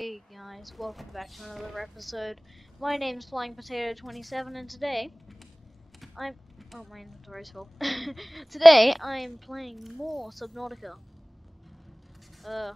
Hey guys, welcome back to another episode. My name's Flying Potato 27 and today I'm oh my inventory's full. today I'm playing more Subnautica. Uh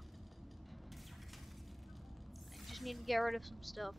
I just need to get rid of some stuff.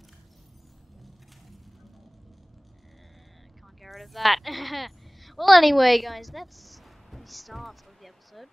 Uh, can't get rid of that. well anyway guys, that's the start of the episode.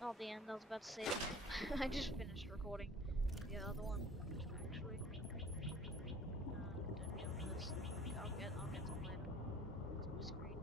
Not the end, I was about to say. I just finished recording the other one. Actually. Uh, don't jump this. I'll get, I'll get screen.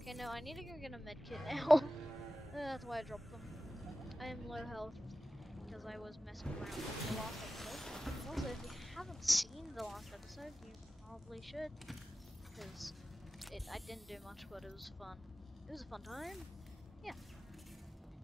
Okay, no, I need to go get a medkit now. Uh, that's why I dropped them. I am low health because I was messing around with the last episode. Also, if you haven't seen the last episode, you probably should. Because it, I didn't do much, but it was fun. It was a fun time. Yeah.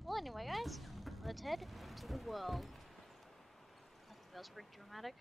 Well, anyway, guys, let's head into the world. I think that was pretty dramatic.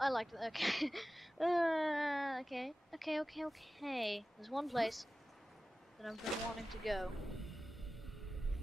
I liked it. Okay. uh, okay. Okay. Okay. Okay. There's one place that I've been wanting to go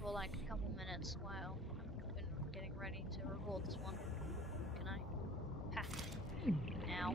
for like a couple minutes while I've been getting ready to record this one. Can I? Ha. Now.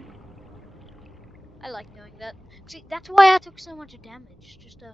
I like doing that. See, that's why I took so much damage. Just uh,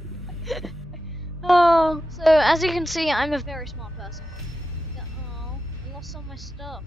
oh, so as you can see, I'm a very smart person. Oh, I lost all my stuff.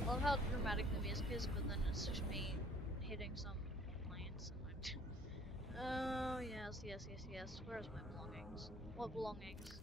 I love how dramatic the music is, but then it's just me hitting some plants. And I'm oh, yes, yes, yes, yes. Where's my belongings? What belongings?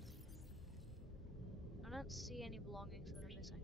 I don't see any belongings that are missing.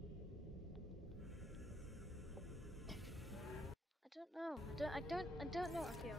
I don't know. I don't. I don't. I don't know. Okay,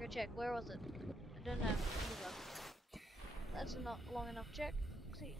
go check. Where was it? I don't know. That's not long enough check. See,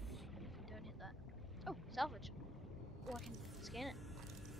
don't hit that. Oh, salvage. Oh, I can scan it.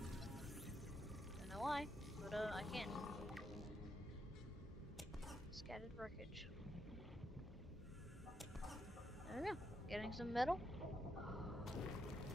I don't know why, but uh, I can. Scattered wreckage. There we go. Getting some metal.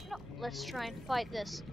No, let's try and fight this.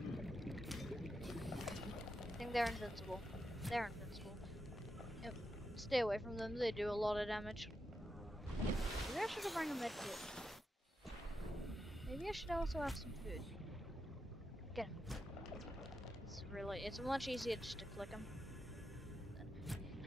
I think they're invincible. They're invincible. Stay away from them, they do a lot of damage. Maybe I should bring a med kit. Maybe I should also have some food. Get him. It's really, it's much easier just to click him.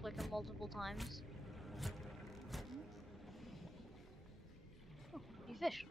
Click him multiple times. Hmm. Oh, new fish.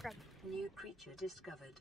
Grab. New creature discovered.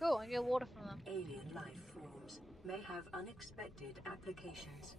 Cool, I get water from them. Alien life forms may have unexpected applications.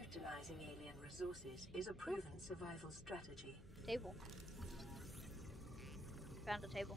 Utilizing alien resources is a proven survival strategy. Table. Found a table.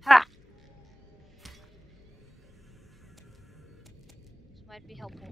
Ha! This might be helpful.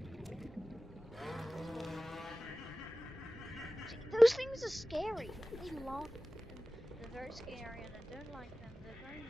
See, those things are scary. They laugh. and They're very scary and I don't like them. They're very.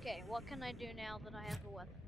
Okay, what can I do now that I have a weapon?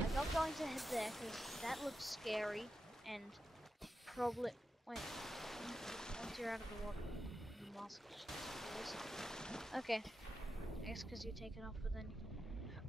I'm not going to head there because that looks scary and probably wait. Once you're out of the water, the mask. Okay. I guess because you take it off, but then.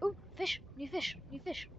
Oh, fish! New fish! New fish!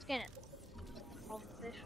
Scan it. All the fish.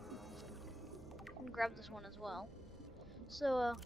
Can grab this one as well. So,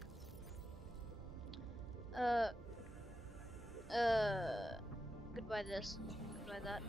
uh. Uh. Uh. Goodbye this. Goodbye that.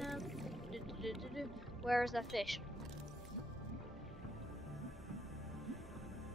Where is that fish?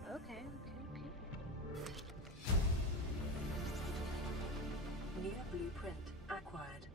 Okay, okay, okay. New blueprint acquired.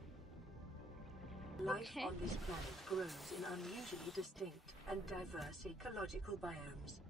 Life Okay. on this planet grows in unusually distinct and diverse ecological biomes.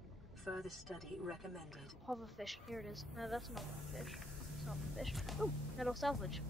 Further study recommended. Hoverfish. Here it is. No, that's not a fish. It's not a fish. Oh, metal salvage.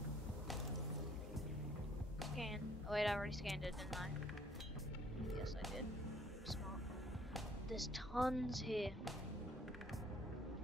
Scan. Oh wait, I already scanned it, didn't I? Yes, I did. Smart. There's tons here.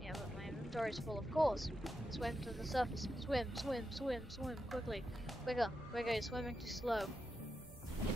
Yeah, but my inventory's full, of course. Swim to the surface. Swim, swim, swim, swim, quickly. Quicker, quicker, you're swimming too slow.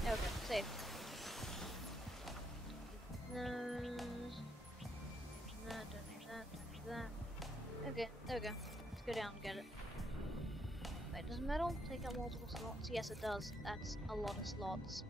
Okay, safe. No, don't that, don't that. Okay, there we go. Let's go down and get it. Does metal take up multiple slots? Yes, it does. That's a lot of slots.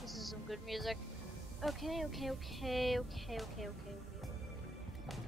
This is some good music. Okay, okay, okay, okay, okay, okay, okay.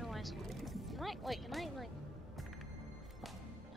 No, I see. Can I, wait, can I, like,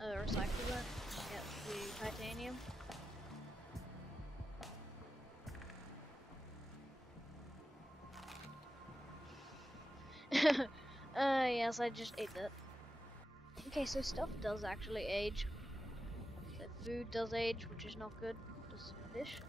uh, recycle that? Get the titanium? uh, yes, I just ate that. Okay, so stuff does actually age. So food does age, which is not good. Does fish?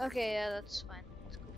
Okay, yeah, that's fine. That's cool.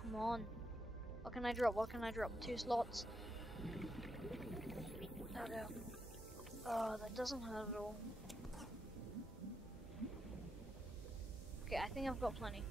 Come on. What can I drop? What can I drop? Two slots. Okay. Oh, that doesn't hurt at all. Okay, I think I've got plenty.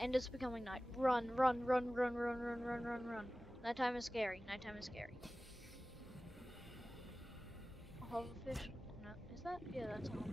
And it's becoming night. Run, run, run, run, run, run, run, run, run. Nighttime is scary. Nighttime is scary. A hoverfish? No, is that? Yeah, that's a hover.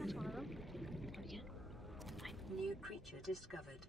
That's one of them. Oh, okay. New creature discovered.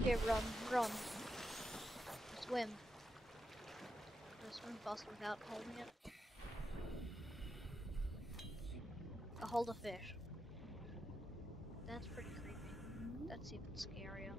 Okay, run, run. Swim. Go swim fast without holding it. I hold a fish. That's pretty creepy. That's even scarier.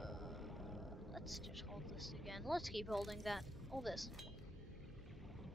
Uh, let's just hold this again. Let's keep holding that. All this.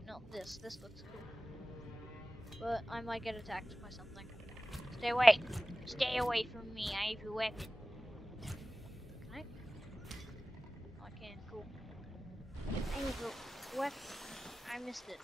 No, this. This looks cool. But I might get attacked by something. Stay away. Stay away from me. I have a weapon. Can I? Oh, I can. Cool. I have a weapon. I missed it.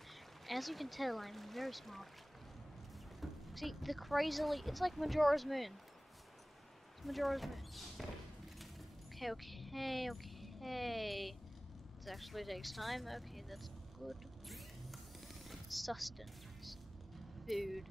As you can tell, I'm very smart. See, the crazily, it's like Majora's Moon. It's Majora's Moon. Okay, okay, okay. This actually takes time. Okay, that's good. Sustenance. Food.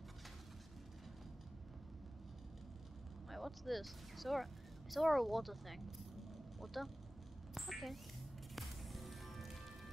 Wait, what's this? I saw, a, I saw a water thing. Water? Okay.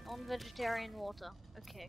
Non-vegetarian water. Okay.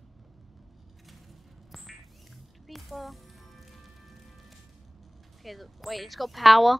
People. Okay, wait, it's got power.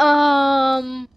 Um.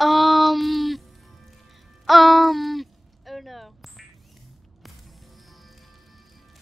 Um. Um. Oh no.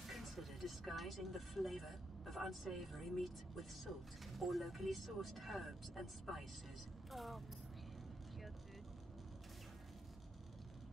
Consider disguising the flavor of unsavory meat with salt or locally sourced herbs and spices. Um. Cured food.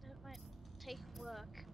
That might take work.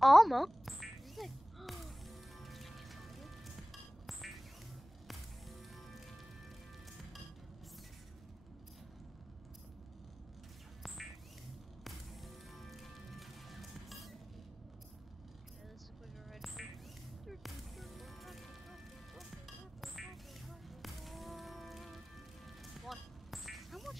Ama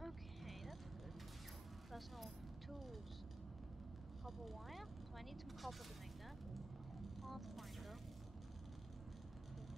Okay, that's good. Personal tools. Copper wire. So I need some copper to make that. Pathfinder. Okay.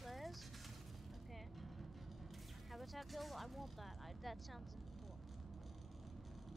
Flares. Okay. Habitat build. I want that. I, that sounds important.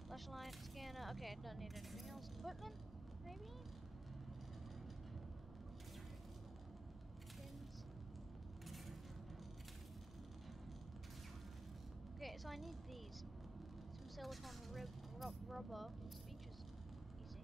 Flashlight, scanner. Okay, I don't need anything else. Equipment, maybe. Pins. Okay, so I need these. Some silicone rib, rub, rubber. Speech is easy.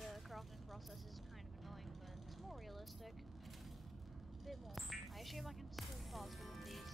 The crafting process is kind of annoying, but it's more realistic. A bit more. I assume I can still faster of these.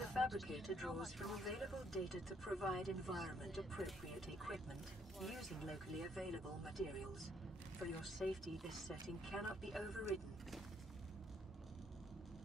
The fabricator draws from available data to provide environment-appropriate equipment using locally available materials. For your safety, this setting cannot be overridden.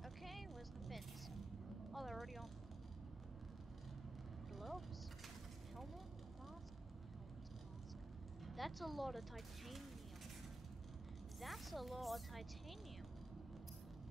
Okay, where's the fins? Oh, they're already on. Gloves, helmet, mask, helmet, mask. That's a lot of titanium. That's a lot of titanium.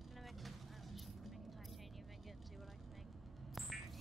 I'm gonna make some. I'm just gonna make a titanium ingot and see what I can make.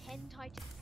Ten titanium.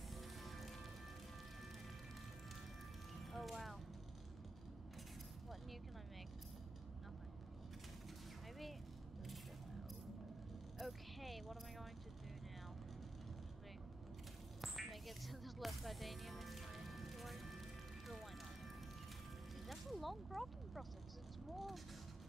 crafting process. It's more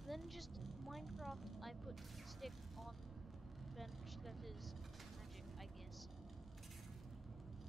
than just Minecraft. I put stick on bench that is magic, I guess.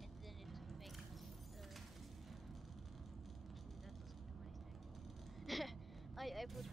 And then it makes. Uh, that doesn't do anything. I I put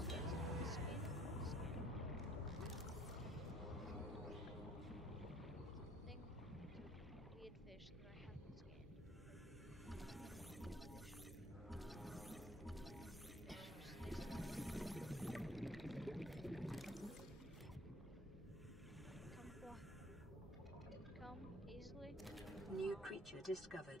treasure discovered.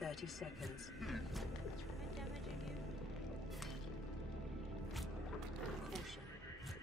Thirty seconds. Caution.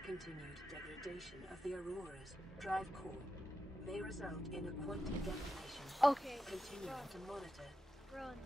Continued degradation of the Aurora's. Drive core may result in a quantum detonation. Okay. Continue Run. to monitor. Run.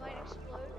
Might explode.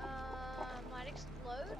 Uh, might explode.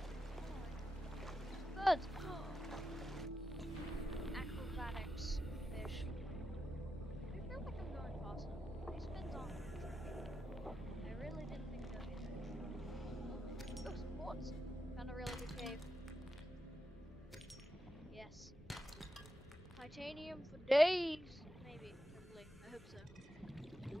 days. Maybe, probably. I hope so. Some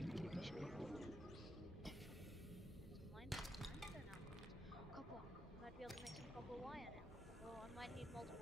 Couple. I might be able to make some copper wire now. Well, I might need multiple.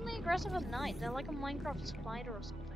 extremely aggressive at night. They're like a Minecraft spider or something.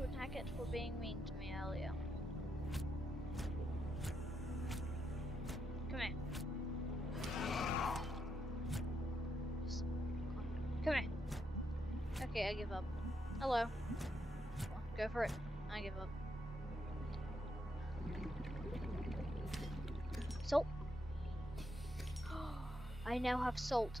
now have salt.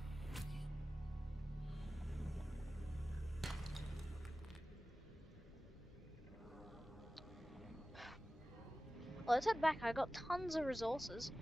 Well, let's head back. I got tons of resources.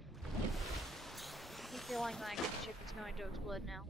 I feel like my ship is going to explode now.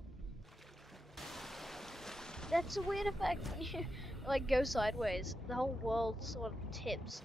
That's a weird effect when you like go sideways. The whole world sort of tips.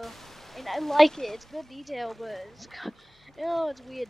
Uh, and I like it. It's good detail, but it's, oh, it's weird.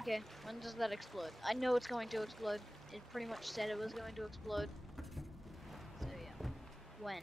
Okay, when does that explode? I know it's going to explode. It pretty much said it was going to explode. So yeah, when?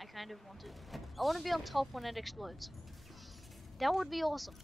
I kind of want it. I want to be on top when it explodes. That would be awesome.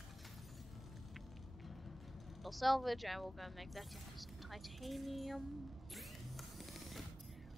I'll salvage. I will go make that into some titanium.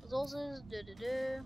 Resources. Da da da.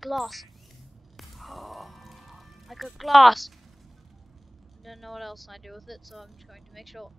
Glass. I got glass. I don't know what else I do with it, so I'm just going to make sure.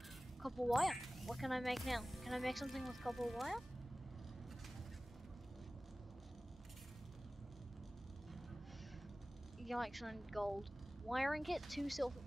Copper wire. What can I make now? Can I make something with copper wire? Yikes, need gold. Wiring kit, two silver.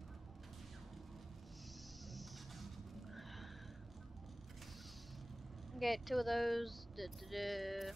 Get two of those. Da, da, da.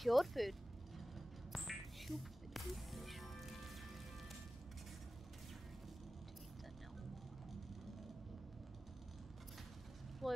Cured food.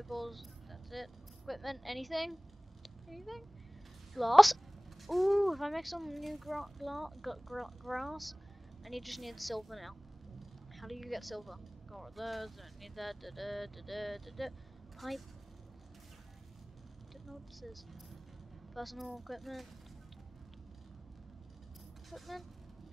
Balls, that's it. Equipment, anything? Anything? Glass. Ooh, if I make some new gra gla gra gra grass, I need just need silver now. How do you get silver? Got those, don't need that. Da da da da da da. Pipe. Don't know what this is. Personal equipment. Equipment.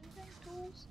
Anything? Tools.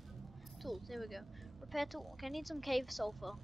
Tools. There we go. Repair tool. Okay, I need some cave sulfur. Da, da, da.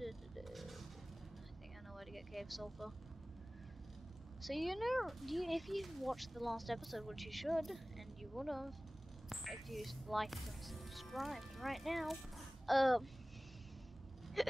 I think I know where to get cave sulfur. So you know, you, if you watched the last episode, which you should, and you would have, if you liked and subscribed right now, um,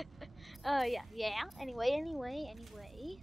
uh, yeah, yeah. Anyway, anyway, anyway,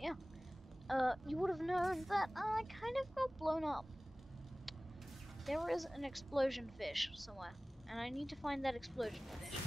yeah. Uh, you would have known that I kind of got blown up. There is an explosion fish somewhere, and I need to find that explosion fish.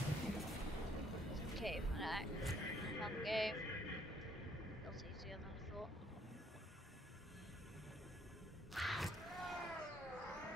It's a cave, and I found the cave. Was easier than I thought.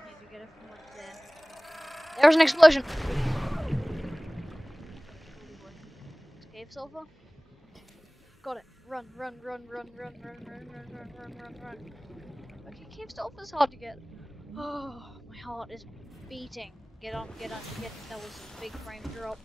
Need to get it from like there. There's an explosion! It's cave sulfur. Got it. Run, run, run, run, run, run, run, run, run, run, run, run. Okay, cave sulfur's hard to get. Oh, my heart is beating. Get on, get on, get. That was a big frame drop.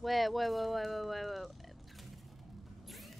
Where, where, where, where, where, where, where?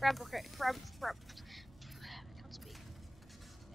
Fabricate, fab, fab. I can't speak.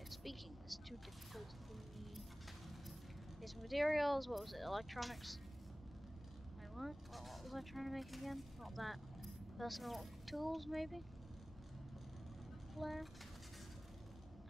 Speaking is too difficult for me. These materials. What was it? Electronics. Wait, what? What, what was I trying to make again? Not that. Personal tools, maybe. Flare.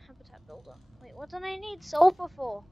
Habitat builder. Wait, what did I need sulfur for?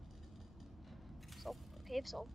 Sulfur. Cave sulfur.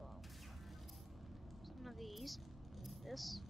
Some of these. This.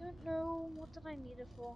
I don't know. What did I need it for?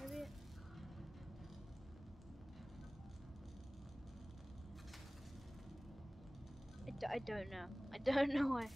Maybe. I, d I don't know. I don't know why.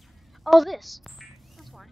Oh, this. That's why.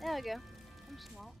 There we go. I'm smart.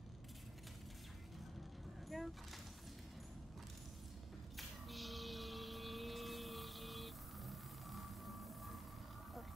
There we go.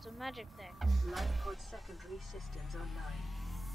A magic thing. Lifepod secondary systems online.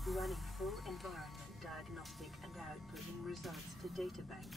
Running full environment diagnostic and outputting results to databank.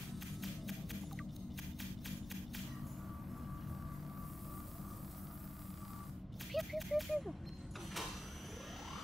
Pew pew pew pew.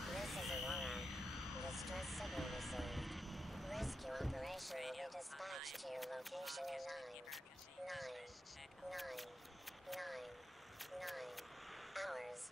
This is Aurora. Distress signal received. Rescue operation will be dispatched to your location in nine, nine, nine, nine, nine hours.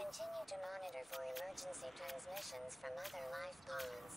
Continue to monitor for emergency transmissions from other life pods.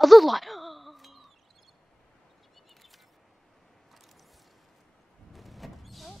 Other light. Oh,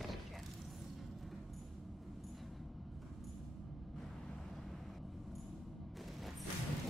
it's a gem.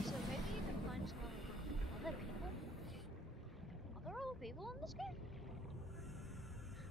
So maybe you can find some other people. Are there other people in this game?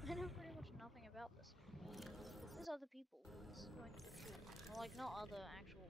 I know pretty much nothing about this. this. There's other people. This is going to be cool. Well, like, not other actual.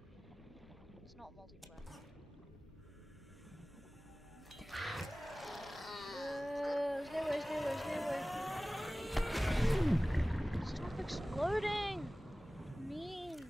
It's not multiplayer. Stop exploding! Mean.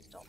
Stop.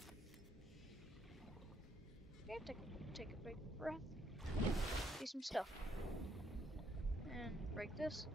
Okay, take take a big breath. Do some stuff. And break this.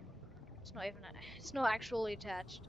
It's not even. It's not actually attached.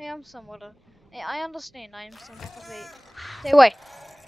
Hey, I'm somewhat a. Hey, I understand. I am somewhat of a. Stay away.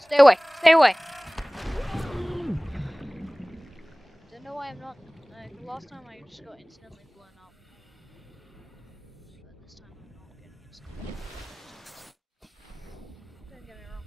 Stay away. Stay away. Don't know why I'm not. Uh, the last time I just got instantly blown up. But this time I'm not getting instantly. Don't get me wrong.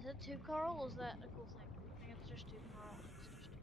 Is it two coral or is that a cool thing? I think it's just two coral. It's just two.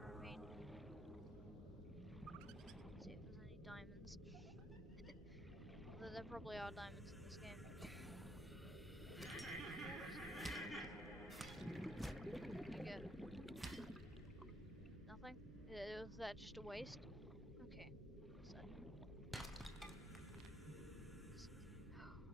I mean, see if there's any diamonds. Although there probably are diamonds in this game. You nothing? Was that just a waste? Okay.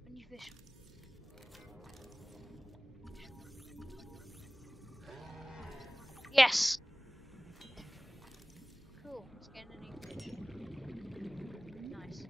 A new fish. Yes! Cool, let's get a new fish. Nice.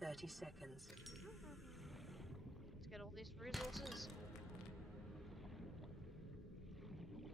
30 seconds. Let's get all these resources.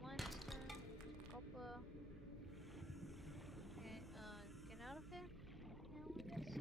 Limestone, copper. Okay, uh, get out of here now, I guess.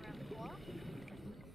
Grab the block.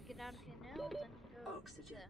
Get out of here now, then go Oxygen. there.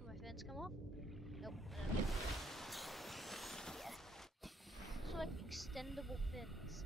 Will my fins come off? Nope. I don't know. So like extendable fins.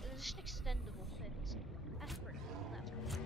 They're just extendable fins. That's pretty cool. That's cool.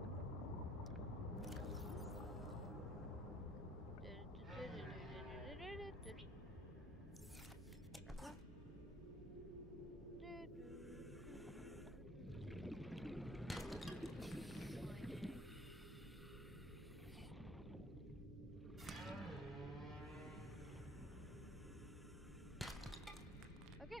Okay.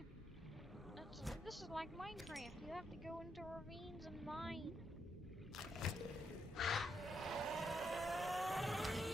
That's, this is like Minecraft. You have to go into ravines and mine.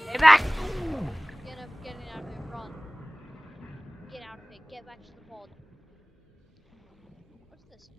Get back! Get up, out of here, run. Get out of here, get back to the pod. What's this?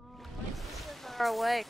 Oh, why is this so far away?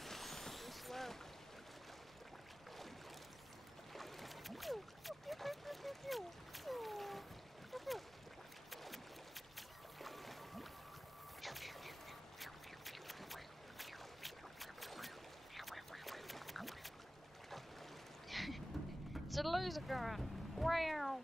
So slow. It's a gun. Wow.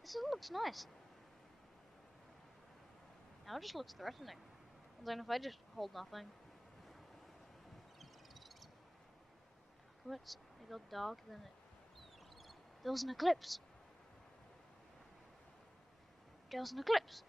This looks nice. Now it just looks threatening. And then if I just hold nothing. What's it got dark then it There was an eclipse. There was an eclipse.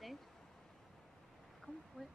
I think. Come wait.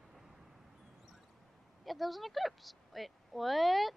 Yeah, there was an eclipse. Wait, what?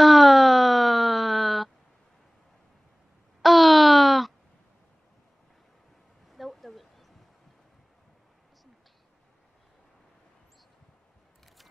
Uh uh no,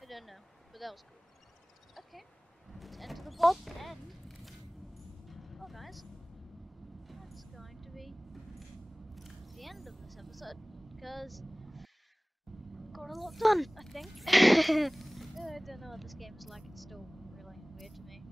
I don't know, but that was cool. Okay, let's enter the vault and well, guys, that's going to be the end of this episode because got a lot done. I think. I don't know what this game is like. It's still really weird to me.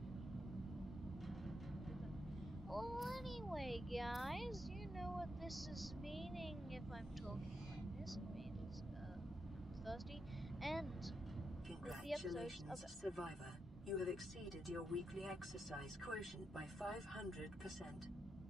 Well, anyway, guys, you know what this is meaning if I'm talking like this. It means uh, I'm thirsty. And Congratulations, Survivor. You have exceeded your weekly exercise quotient by 500%.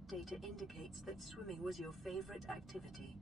Data indicates that swimming was your favorite activity.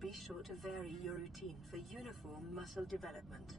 Be sure to vary your routine for uniform muscle development.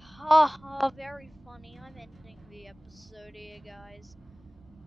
Ha ha, very funny. I'm ending the episode here, guys.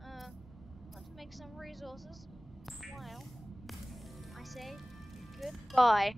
Uh, make some resources. While I say goodbye.